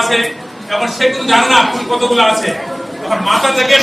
আছে এখন সে কিন্তু জানে না ফুল কতগুলো আছে। তখন মাথা থেকে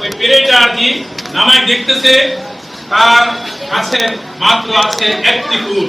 ওই পেরেটা আর কি, নামায় দেখতেছে, তার কাছে মাত্র আছে একটি ফুল।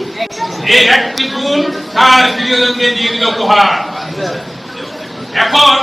এই একটি ফুল তার প্রিয়জনকে দিয়ে দিল উপহার। এখন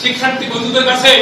শিক্ষার্থী বন্ধুদের কাছে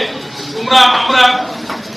তোমরা, আমরা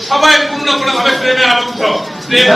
সবাই পূর্ণ করে ভাবে প্রেমে আবদ্ধ প্রেম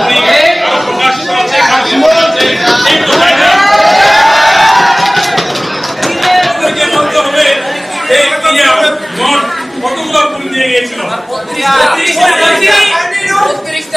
প্রকাশ করেছে কাছে বলেছে এই তো তাই না? আমাদেরকে বলতে হবে এই কি আমার মন কতগুলো ফুল নিয়ে গিয়েছিল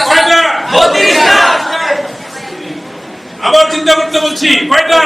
কয়টা আবার চিন্তা করতে বলছি, কয়টা?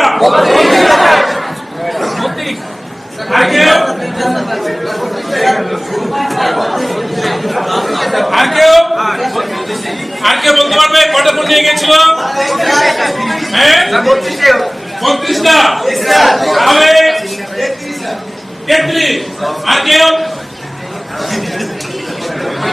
কেউ? আর কেউ বলতে পারবে, কয়টা ফুল নিয়ে গেছিল হ্যাঁ? বত্রিশটা তাহলে তেত্রিশ। আর কেউ?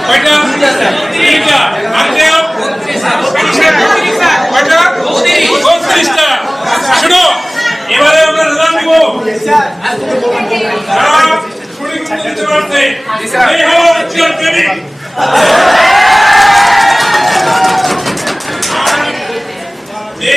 কয়টা? আর কেউ কয়টা বত্রিশটা শুনো এবারে আমরা রেজাল্ট দিব যারা সঠিক উত্তর দিতে পারছে এই হলো উজ্জ্বল প্রেমিক যে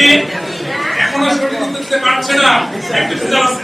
এখনও সঠিক উত্তর দিতে পারছে না একটু ভেজাল আছে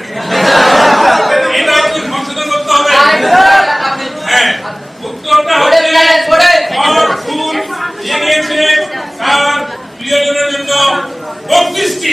এটা একটু সংশোধন করতে হবে হ্যাঁ উত্তরটা হচ্ছে ফুল তার প্রিয়জনের জন্য বত্রিশটি।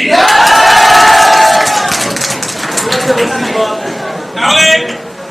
তাহলে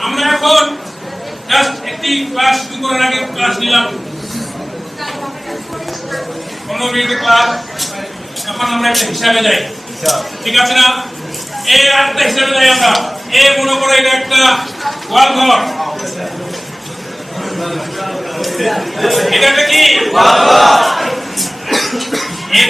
আমরা এখন জাস্ট একটি ক্লাস শুরু করার আগে ক্লাস নিলাম। পনেরো মিনিটের ক্লাস এখন আমরা একটা হিসাবে যাই। ঠিক আছে না? এই একটা হিসাবে যাই আমরা। এ মনে করো এটা একটা গোয়াল ঘর এটা একটা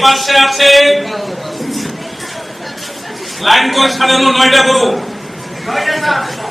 পাশে আছে লাইন করে সাজানো নয়টা গরু।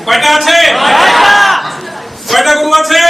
কয়টা আছে? কয়টা গরু আছে?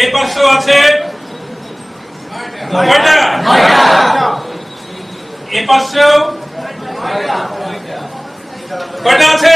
এই পাশেও আছে কয়টা এই পাশেও কয়টা আছে?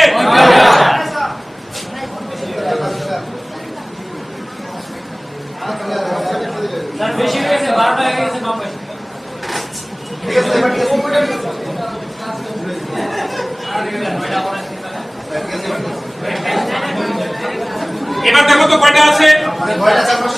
কয়টা আছে?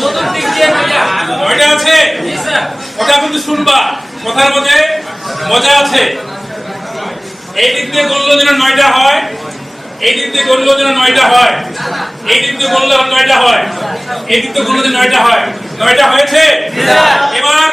চতুর্দিক দিয়ে ভাইয়া কয়টা আছে? কথা কিন্তু শুনবা। কথার মধ্যে মজা আছে। এই দিক দিয়ে করল যেন নয়টা হয় এই দিক দিয়ে করল যেন নয়টা হয় এই দিক দিয়ে করলে নয়টা হয় এই দিক দিয়ে করলে যেন নয়টা হয়। নয়টা হয়েছে? এবার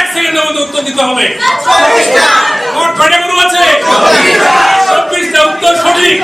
এক সেকেন্ডের মধ্যে উত্তর দিতে হবে। মোট কয়টা গরু আছে? চব্বিশটা। উত্তর সঠিক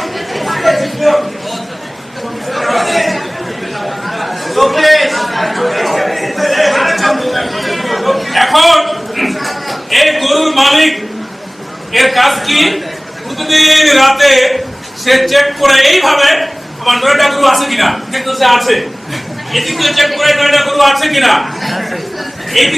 এখন এই গরুর মালিক এর কাজ কি? প্রতিদিন রাতে সে চেক করে এইভাবে আমার নয়টা গরু আছে কিনা? দেখতেছে আছে। এদিক দিয়ে চেক করে নয়টা গরু আছে কিনা?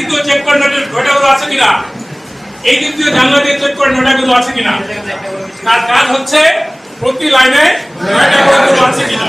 দিয়ে চেক করে নয়টা গরু আছে কিনা? এই দিক দিয়ে জানলা দিয়ে চেক করে নয়টা গরু আছে কিনা? তার কাজ হচ্ছে প্রতি লাইনে নয়টা গরু আছে কিনা?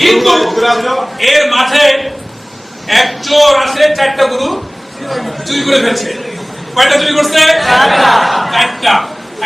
কিন্তু এর মাঝে এক চোর আছে চারটা গরু চুরি করে ফেলছে। কয়টা চুরি করছে? চারটা।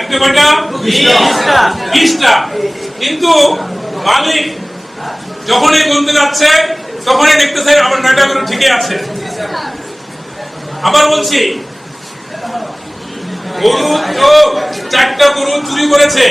একটা কয়টা? বিশটা। কিন্তু মালিক যখনই গুনতে যাচ্ছে তখনই দেখতেছে আমার নয়টা গরু ঠিকই আছে। আবার বলছি গরু চোর চারটা গরু চুরি করেছে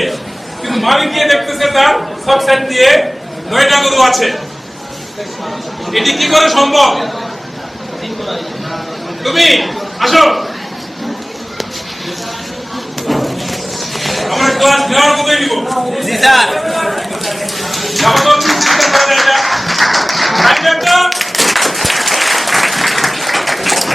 কিন্তু মালিক গিয়ে দেখতেছে তার সব সাইড দিয়ে নয়টা গরু আছে। এটি কি করে সম্ভব? তুমি আসো। জি স্যার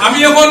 আমি এখন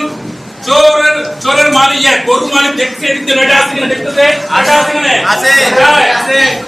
চোরের চোরের মালিক ইয়ে, গরু মালিক দেখছে এদিক এটা আছে কিনা দেখতেছে? এটা আছে কিনা? আছে। ছয়,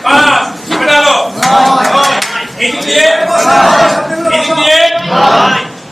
পাঁচ এটা হলো? এদিক দিয়ে? এদিক দিয়ে?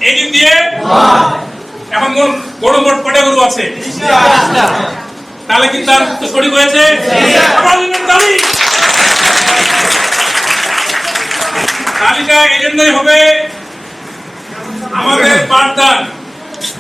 এদিক দিয়ে? এখন মোট বড় মোট কটা গরু আছে? তাহলে কি তার সঠিক হয়েছে। তালিকা এই জন্যই হবে আমাদের পাঠদান।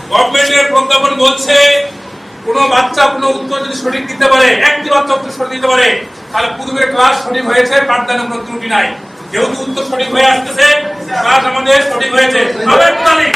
গভর্নমেন্টের প্রজ্ঞাপন বলছে কোনো বাচ্চা কোনো উত্তর যদি সঠিক দিতে পারে একটি বাচ্চা উত্তর সঠিক দিতে পারে তাহলে পূর্বের ক্লাস সঠিক হয়েছে পাঠদানে কোনো ত্রুটি নাই। যেহেতু উত্তর সঠিক হয়ে আসতেছে ক্লাস আমাদের সঠিক হয়েছে। আবার একটু তালি।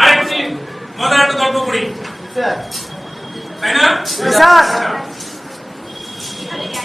আরেকটি মজার একটা গল্প করি তাই না?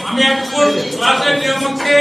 আমি এখন ক্লাসের নিয়ম হচ্ছে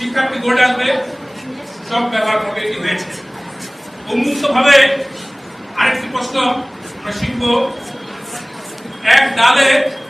শিক্ষার্থী বোর্ডে আসবে, সব ব্যবহার করবে এটি হয়েছে? উন্মুক্ত ভাবে আরেকটি প্রশ্ন আমরা শিখব। এক ডালে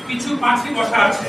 কিছু পাখি বসা আছে।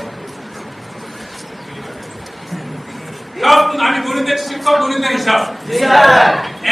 আমি গণিতের শিক্ষক, গণিতের হিসাব।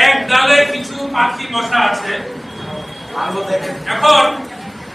এক ডালে কিছু পাখি বসা আছে। এখন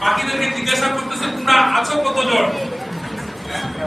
পাখিদেরকে জিজ্ঞাসা করতেছে, তোমরা আছো কতজন?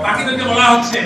পাখিদেরকে বলা হচ্ছে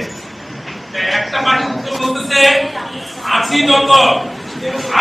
একটা পাখি উত্তর বলতেছে, আছি যত,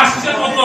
আসছে কত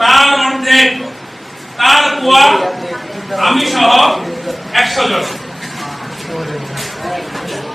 তার অর্ধেক তার কুয়া আমি সহ একশো জন।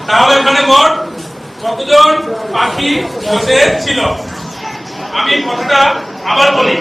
তাহলে এখানে মোট কতজন পাখি বসে ছিল? আমি কথাটা আবার বলি।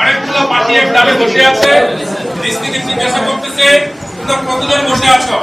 অনেকগুলো পাখি এক ডালে বসে আছে স্ত্রীকে জিজ্ঞাসা করতেছে, তোমরা কতজন বসে আছো?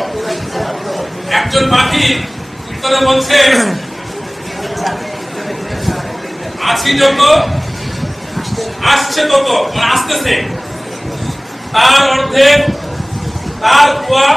একজন পাখি উত্তরে বলছে আছি যত আসছে তত মানে আসতেছে। তার অর্ধেক তার কুয়া